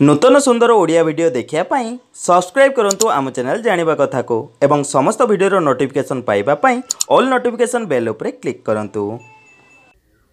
ନୂତନ ସୁନ୍ଦର ଓଡ଼ିଆ ଭିଡ଼ିଓ ଦେଖିବା ପାଇଁ ସବସ୍କ୍ରାଇବ୍ କରନ୍ତୁ ଆମ ଚ୍ୟାନେଲ୍ ଜାଣିବା କଥାକୁ ଏବଂ ସମସ୍ତ ଭିଡ଼ିଓର ନୋଟିଫିକେସନ୍ ପାଇବା ପାଇଁ ଅଲ୍ ନୋଟିଫିକେସନ୍ ବେଲ୍ ଉପରେ କ୍ଲିକ୍ କରନ୍ତୁ।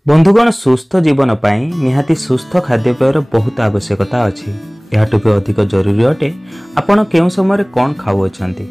ବନ୍ଧୁଗଣ ସୁସ୍ଥ ଜୀବନ ପାଇଁ ନିହାତି ସୁସ୍ଥ ଖାଦ୍ୟପେୟର ବହୁତ ଆବଶ୍ୟକତା ଅଛି। ଏହାଠୁ ବି ଅଧିକ ଜରୁରୀ ଅଟେ ଆପଣ କେଉଁ ସମୟରେ କ'ଣ ଖାଉଅଛନ୍ତି।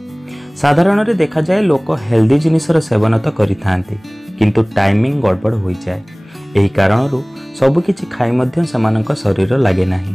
ସାଧାରଣରେ ଦେଖାଯାଏ ଲୋକ ହେଲ୍ଦି ଜିନିଷର ସେବନ ତ କରିଥାନ୍ତି କିନ୍ତୁ ଟାଇମିଂ ଗଡ଼ବଡ଼ ହୋଇଯାଏ। ଏହି କାରଣରୁ ସବୁକିଛି ଖାଇ ମଧ୍ୟ ସେମାନଙ୍କ ଶରୀର ଲାଗେ ନାହିଁ।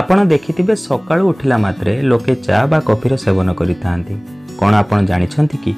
ଆପଣ ଦେଖିଥିବେ ସକାଳୁ ଉଠିଲା ମାତ୍ରେ ଲୋକେ ଚା ବା କଫିର ସେବନ କରିଥାନ୍ତି। କ'ଣ ଆପଣ ଜାଣିଛନ୍ତି କି?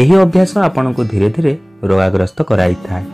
ଏହି ଅଭ୍ୟାସ ଆପଣଙ୍କୁ ଧୀରେ ଧୀରେ ରୋଗାଗ୍ରସ୍ତ କରାଇଥାଏ।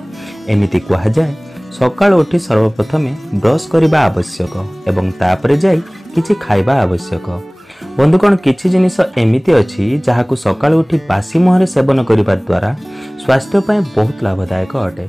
ଏମିତି କୁହାଯାଏ ସକାଳୁ ଉଠି ସର୍ବପ୍ରଥମେ ବ୍ରସ୍ କରିବା ଆବଶ୍ୟକ ଏବଂ ତାପରେ ଯାଇ କିଛି ଖାଇବା ଆବଶ୍ୟକ। ବନ୍ଧୁଗଣ କିଛି ଜିନିଷ ଏମିତି ଅଛି ଯାହାକୁ ସକାଳୁ ଉଠି ବାସି ମୁହଁରେ ସେବନ କରିବା ଦ୍ୱାରା ସ୍ୱାସ୍ଥ୍ୟ ପାଇଁ ବହୁତ ଲାଭଦାୟକ ଅଟେ।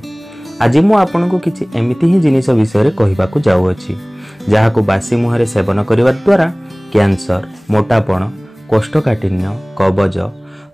ଆଜି ମୁଁ ଆପଣଙ୍କୁ କିଛି ଏମିତି ହିଁ ଜିନିଷ ବିଷୟରେ କହିବାକୁ ଯାଉଅଛି। ଯାହାକୁ ବାସି ମୁହଁରେ ସେବନ କରିବା ଦ୍ୱାରା କ୍ୟାନ୍ସର ମୋଟାପଣ କୋଷ୍ଠକାଠିନ୍ୟ କବଜ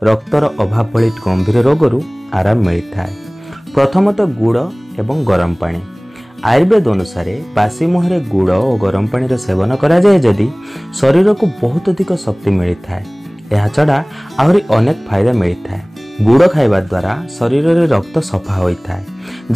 ରକ୍ତର ଅଭାବ ଭଳି ଗମ୍ଭୀର ରୋଗରୁ ଆରାମ ମିଳିଥାଏ। ପ୍ରଥମତଃ ଗୁଡ଼ ଏବଂ ଗରମ ପାଣି। ଆୟୁର୍ବେଦ ଅନୁସାରେ ବାସି ମୁହଁରେ ଗୁଡ଼ ଓ ଗରମ ପାଣିର ସେବନ କରାଯାଏ ଯଦି ଶରୀରକୁ ବହୁତ ଅଧିକ ଶକ୍ତି ମିଳିଥାଏ। ଏହାଛଡ଼ା ଆହୁରି ଅନେକ ଫାଇଦା ମିଳିଥାଏ। ଗୁଡ଼ ଖାଇବା ଦ୍ୱାରା ଶରୀରରେ ରକ୍ତ ସଫା ହୋଇଥାଏ।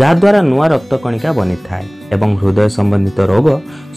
ଯାହାଦ୍ୱାରା ନୂଆ ରକ୍ତ କଣିକା ବନିଥାଏ ଏବଂ ହୃଦୟ ସମ୍ବନ୍ଧିତ ରୋଗ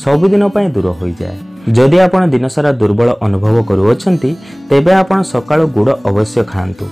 ସବୁଦିନ ପାଇଁ ଦୂର ହୋଇଯାଏ। ଯଦି ଆପଣ ଦିନସାରା ଦୁର୍ବଳ ଅନୁଭବ କରୁଅଛନ୍ତି ତେବେ ଆପଣ ସକାଳୁ ଗୁଡ଼ ଅବଶ୍ୟ ଖାଆନ୍ତୁ।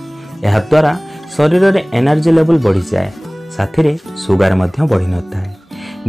ଏହାଦ୍ୱାରା ଶରୀରରେ ଏନର୍ଜି ଲେଭେଲ୍ ବଢ଼ିଯାଏ। ସାଥିରେ ସୁଗାର ମଧ୍ୟ ବଢ଼ିନଥାଏ।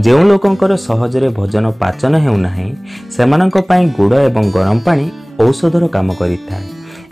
ଯେଉଁ ଲୋକଙ୍କର ସହଜରେ ଭୋଜନ ପାଚନ ହେଉନାହିଁ ସେମାନଙ୍କ ପାଇଁ ଗୁଡ଼ ଏବଂ ଗରମ ପାଣି ଔଷଧର କାମ କରିଥାଏ।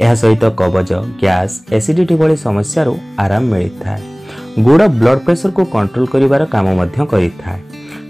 ଏହା ସହିତ କବଜ ଗ୍ୟାସ୍ ଏସିଡ଼ିଟି ଭଳି ସମସ୍ୟାରୁ ଆରାମ ମିଳିଥାଏ। ଗୁଡ଼ ବ୍ଲଡ଼ ପ୍ରେସରକୁ କଣ୍ଟ୍ରୋଲ କରିବାର କାମ ମଧ୍ୟ କରିଥାଏ।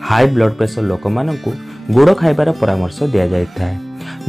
ହାଇ ବ୍ଲଡ଼ ପ୍ରେସର ଲୋକମାନଙ୍କୁ ଗୁଡ଼ ଖାଇବାର ପରାମର୍ଶ ଦିଆଯାଇଥାଏ।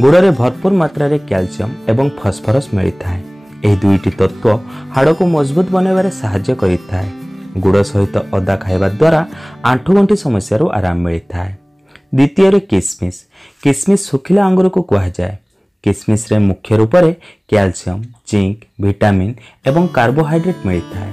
ଗୁଡ଼ରେ ଭରପୁର ମାତ୍ରାରେ କ୍ୟାଲସିୟମ ଏବଂ ଫସ୍ଫରସ୍ ମିଳିଥାଏ। ଏହି ଦୁଇଟି ତତ୍ତ୍ୱ ହାଡ଼କୁ ମଜବୁତ ବନାଇବାରେ ସାହାଯ୍ୟ କରିଥାଏ। ଗୁଡ଼ ସହିତ ଅଦା ଖାଇବା ଦ୍ୱାରା ଆଣ୍ଠୁଗଣ୍ଠି ସମସ୍ୟାରୁ ଆରାମ ମିଳିଥାଏ। ଦ୍ୱିତୀୟରେ କିସମିସ୍। କିସମିସ୍ ଶୁଖିଲା ଅଙ୍ଗୁରକୁ କୁହାଯାଏ। କିସମିସ୍ରେ ମୁଖ୍ୟ ରୂପରେ କ୍ୟାଲସିୟମ ଜିଙ୍କ ଭିଟାମିନ୍ ଏବଂ କାର୍ବୋହାଇଡ୍ରେଟ୍ ମିଳିଥାଏ।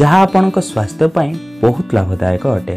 ଯାହା ଆପଣଙ୍କ ସ୍ୱାସ୍ଥ୍ୟ ପାଇଁ ବହୁତ ଲାଭଦାୟକ ଅଟେ।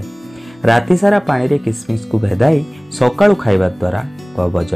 ରାତିସାରା ପାଣିରେ କିସମିସ୍କୁ ଭେଦାଇ ସକାଳୁ ଖାଇବା ଦ୍ୱାରା କବଜ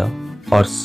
ଅର୍ଶ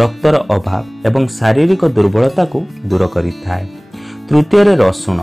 ରକ୍ତର ଅଭାବ ଏବଂ ଶାରୀରିକ ଦୁର୍ବଳତାକୁ ଦୂର କରିଥାଏ। ତୃତୀୟରେ ରସୁଣ।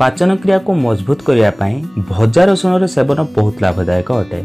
ପାଚନ କ୍ରିୟାକୁ ମଜବୁତ କରିବା ପାଇଁ ଭଜା ରସୁଣର ସେବନ ବହୁତ ଲାଭଦାୟକ ଅଟେ।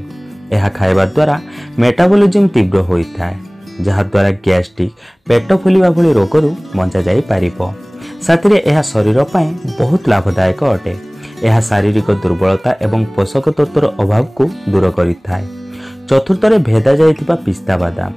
ଏହା ଖାଇବା ଦ୍ୱାରା ମେଟାବଲିଜିମ୍ ତୀବ୍ର ହୋଇଥାଏ ଯାହାଦ୍ୱାରା ଗ୍ୟାଷ୍ଟ୍ରିକ୍ ପେଟ ଫୁଲିବା ଭଳି ରୋଗରୁ ବଞ୍ଚାଯାଇପାରିବ। ସାଥିରେ ଏହା ଶରୀର ପାଇଁ ବହୁତ ଲାଭଦାୟକ ଅଟେ। ଏହା ଶାରୀରିକ ଦୁର୍ବଳତା ଏବଂ ପୋଷକ ତତ୍ତ୍ୱର ଅଭାବକୁ ଦୂର କରିଥାଏ। ଚତୁର୍ଥରେ ଭେଦା ଯାଇଥିବା ପିସ୍ତା ବାଦାମ।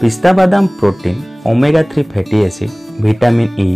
ପିସ୍ତା ବାଦାମ protein omega three fatty acid vitamin E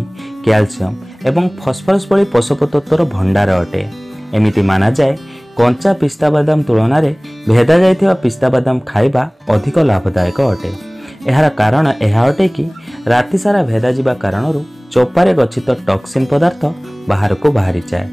calcium ଏବଂ ଫସ୍ଫରସ୍ ଭଳି ପୋଷକ ତତ୍ତ୍ୱର ଭଣ୍ଡାର ଅଟେ। ଏମିତି ମାନାଯାଏ କଞ୍ଚା ପିସ୍ତା ବାଦାମ ତୁଳନାରେ ଭେଦା ଯାଇଥିବା ପିସ୍ତା ବାଦାମ ଖାଇବା ଅଧିକ ଲାଭଦାୟକ ଅଟେ। ଏହାର କାରଣ ଏହା ଅଟେ କି ରାତିସାରା ଭେଦା ଯିବା କାରଣରୁ ଚୋପାରେ ଗଚ୍ଛିତ ଟକ୍ସିନ୍ ପଦାର୍ଥ ବାହାରକୁ ବାହାରିଯାଏ।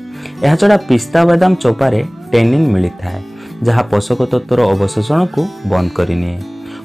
ଏହାଛଡ଼ା ପିସ୍ତା ବାଦାମ ଚୋପାରେ ଟେନିନ୍ ମିଳିଥାଏ ଯାହା ପୋଷକ ତତ୍ତ୍ୱର ଅବଶୋଷଣକୁ ବନ୍ଦ କରିନିଏ।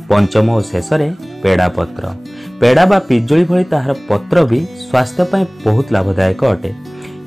ପଞ୍ଚମ ଓ ଶେଷରେ ପେଡ଼ା ପତ୍ର ପେଡ଼ା ବା ପିଜୁଳି ଭଳି ତାହାର ପତ୍ର ବି ସ୍ୱାସ୍ଥ୍ୟ ପାଇଁ ବହୁତ ଲାଭଦାୟକ ଅଟେ।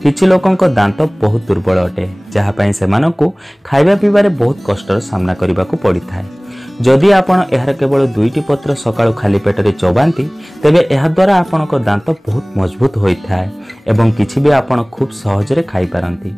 କିଛି ଲୋକଙ୍କ ଦାନ୍ତ ବହୁତ ଦୁର୍ବଳ ଅଟେ ଯାହା ପାଇଁ ସେମାନଙ୍କୁ ଖାଇବା ପିଇବାରେ ବହୁତ କଷ୍ଟର ସାମ୍ନା କରିବାକୁ ପଡ଼ିଥାଏ। ଯଦି ଆପଣ ଏହାର କେବଳ ଦୁଇଟି ପତ୍ର ସକାଳୁ ଖାଲି ପେଟରେ ଚୋବାନ୍ତି ତେବେ ଏହାଦ୍ୱାରା ଆପଣଙ୍କ ଦାନ୍ତ ବହୁତ ମଜବୁତ ହୋଇଥାଏ ଏବଂ କିଛି ବି ଆପଣ ଖୁବ୍ ସହଜରେ ଖାଇପାରନ୍ତି।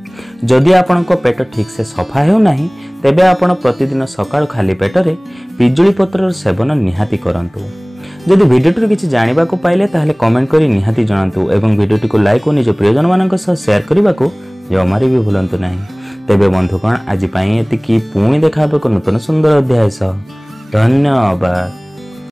ଯଦି ଆପଣଙ୍କ ପେଟ ଠିକ୍ସେ ସଫା ହେଉନାହିଁ ତେବେ ଆପଣ ପ୍ରତିଦିନ ସକାଳୁ ଖାଲି ପେଟରେ ପିଜୁଳି ପତ୍ରର ସେବନ ନିହାତି କରନ୍ତୁ। ଯଦି ଭିଡ଼ିଓଟିରୁ କିଛି ଜାଣିବାକୁ ପାଇଲେ ତାହେଲେ କମେଣ୍ଟ କରି ନିହାତି ଜଣାନ୍ତୁ ଏବଂ ଭିଡ଼ିଓଟିକୁ ଲାଇକ୍ ଓ ନିଜ ପ୍ରିୟଜନମାନଙ୍କ ସହ ସେୟାର କରିବାକୁ ଜମାରେ ବି ଭୁଲନ୍ତୁ ନାହିଁ। ତେବେ ବନ୍ଧୁଗଣ ଆଜି ପାଇଁ ଏତିକି ପୁଣି ଦେଖା ହେବ ଏକ ନୂତନ ସୁନ୍ଦର ଅଧ୍ୟାୟ ସହ? ଧନ୍ୟବାଦ।